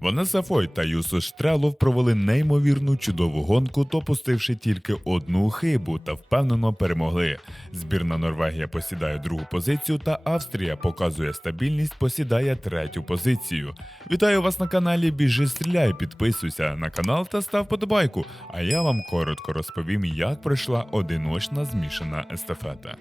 Ванеса Фойт та Юсус Штрелов провели неймовірну чудову гонку, допустивши тільки одну хибу та впевнено перемогли. Збірна Норвегія посідає другу позицію, та Австрія показує стабільність, посідає третю позицію. Вітаю вас на каналі Біжи Стріляй. Підписуйся на канал та став подобайку. А я вам коротко розповім, як пройшла одиночна змішана естафета.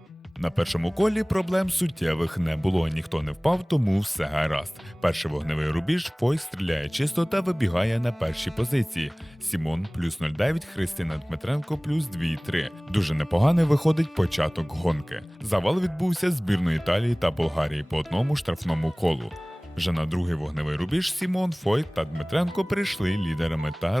На першому колі проблем суттєвих не було, ніхто не впав, тому все гаразд. Перший вогневий рубіж Фой стріляє чисто та вибігає на першій позиції. Сімон плюс 0,9, Христина Дмитренко плюс 2,3. Дуже непоганий виходить початок гонки. Завал відбувся збірної Італії та Болгарії по одному штрафному колу. Вже на другий вогневий рубіж Сімон, Фойт та Дмитренко прийшли лідерами та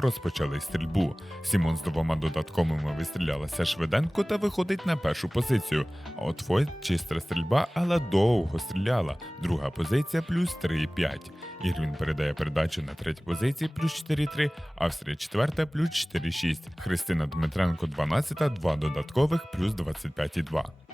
розпочали стрільбу. Сімон з двома додатковими вистрілялася швиденько та виходить на першу позицію. А от Фойт чиста стрільба, але довго стріляла. Друга позиція плюс 3,5. Ірвін передає передачу на третій позиції плюс 4,3, Австрія четверта плюс 4,6. Христина Дмитренко 12, два додаткових плюс 25,2.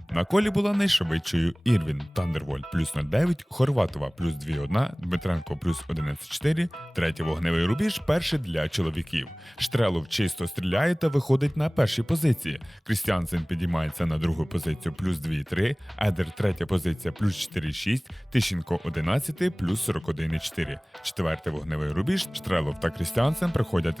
На колі була найшвидшою Ірвін Тандервольд плюс 09, Хорватова плюс 2,1, Дмитренко плюс 11,4, третій вогневий рубіж перший для чоловіків. Штрелов чисто стріляє та виходить на першій позиції. Крістіансен підіймається на другу позицію плюс 2,3, Едер третя позиція плюс 4,6, Тищенко 11 плюс 41,4. Четвертий вогневий рубіж Штрелов та Крістіансен приходять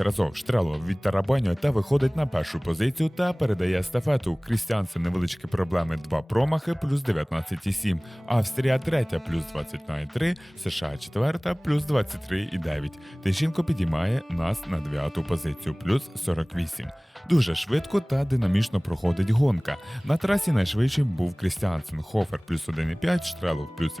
разом. Штрелов відтарабанює та виходить на першу позицію та передає естафету. Крістіансен невеличкі проблеми 2 промахи плюс 19,7, Австрія третя плюс 20,3, США четверта плюс 23,9. Тищенко підіймає нас на дев'яту позицію плюс 48. Дуже швидко та динамічно проходить гонка. На трасі найшвидшим був Крістіансен, Хофер плюс 1,5, Штрелов плюс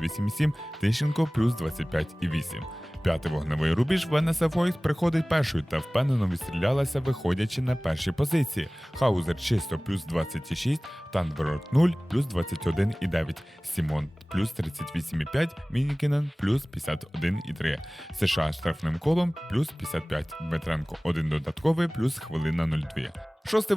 8,7, Тищенко плюс 25,8. П'ятий вогневий рубіж Венеса Фойт приходить першою та впевнено відстрілялася, виходячи на перші позиції. Хаузер чисто плюс 26, Тандберот 0 плюс 21,9, Сімон плюс 38,5, Мінікінен плюс 51,3, США штрафним колом плюс 55, Дмитренко один додатковий плюс хвилина 0,2. Шостий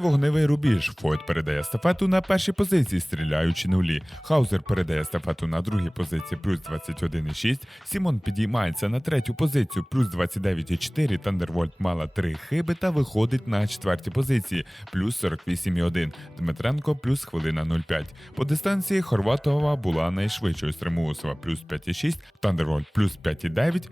вогневий рубіж. Фойт передає естафету на першій позиції, стріляючи нулі. Хаузер передає естафету на другій позиції плюс 21,6. Сімон підіймається на третю позицію плюс 29,4. Тандервольт мала три хиби та виходить на четвертій позиції плюс 48,1. Дмитренко плюс хвилина 0,5. По дистанції Хорватова була найшвидшою Стремуусова плюс 5,6. Тандервольт плюс 5,9.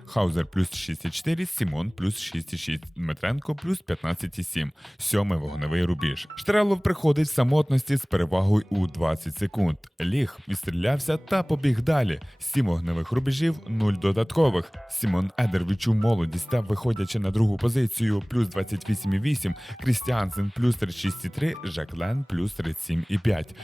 Хаузер плюс 6,4. Сімон плюс 6,6. Дмитренко плюс 15,7. Сьомий вогневий вогневий рубіж. Штрелов приходить в самотності з перевагою у 20 секунд. Ліг відстрілявся та побіг далі. Сім вогневих рубежів, нуль додаткових. Сімон Едер відчув молодість та виходячи на другу позицію, плюс 28,8, Крістіансен плюс 36,3, Жаклен плюс 37,5.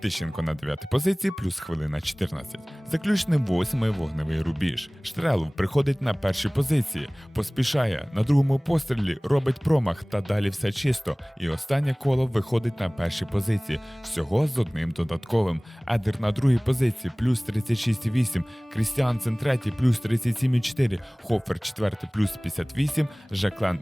Тищенко на 9 позиції, плюс хвилина 14. Заключний восьмий вогневий рубіж. Штрелов приходить на першій позиції, поспішає на другому пострілі, робить промах та далі все чисто. І останнє коло виходить на перші позиції, всього з одним додатковим. Адер на другій позиції плюс 36,8, Крістіансен третій плюс 37,4, Хофер четвертий плюс 58, Жаклен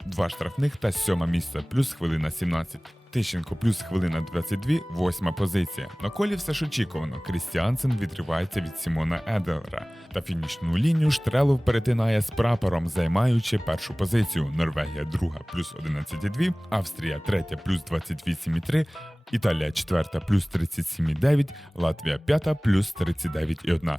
два штрафних та сьоме місце плюс хвилина 17. Тищенко плюс хвилина 22, восьма позиція. На колі все ж очікувано. Крістіансен відривається від Сімона Еделера. Та фінішну лінію Штрелов перетинає з прапором, займаючи першу позицію. Норвегія друга плюс 11,2, Австрія третя плюс 28,3, Італія четверта плюс 37,9, Латвія п'ята плюс 39,1.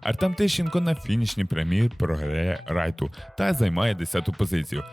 Артем Тищенко на фінішній прямій програє райту та займає 10-ту позицію.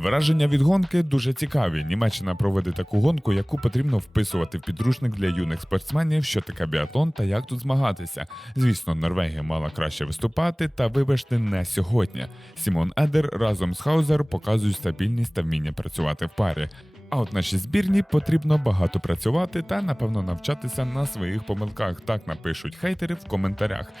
Враження від гонки дуже цікаві. Німеччина проводить таку гонку, яку потрібно вписувати в підручник для юних спортсменів, що таке біатлон та як тут змагатися. Звісно, Норвегія мала краще виступати, та вибачте, не сьогодні. Сімон Едер разом з Хаузер показують стабільність та вміння працювати в парі. А от нашій збірні потрібно багато працювати та, напевно, навчатися на своїх помилках. Так напишуть хейтери в коментарях.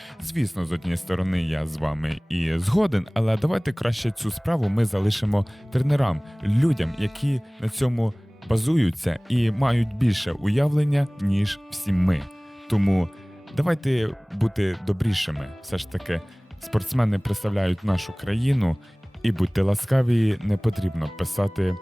Звісно, з однієї сторони я з вами і згоден, але давайте краще цю справу ми залишимо тренерам, людям, які на цьому базуються і мають більше уявлення, ніж всі ми. Тому давайте бути добрішими. Все ж таки, спортсмени представляють нашу країну, і будьте ласкаві, не потрібно писати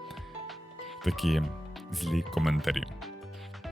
такі злі коментарі.